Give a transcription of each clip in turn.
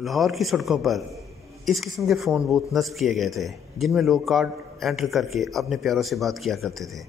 लाहौर की सड़कों पर इस किस्म के फ़ोन बूथ नस्ब किए गए थे, जिनमें लोग कार्ड एंटर करके अपने प्यारों से बात किया करते थे।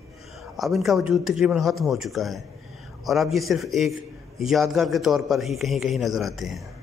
अब इनका वजूद तकरीबन ख़त्म हो चुका है और अब ये सिर्फ़ एक यादगार के तौर पर ही कहीं कहीं नज़र आते हैं।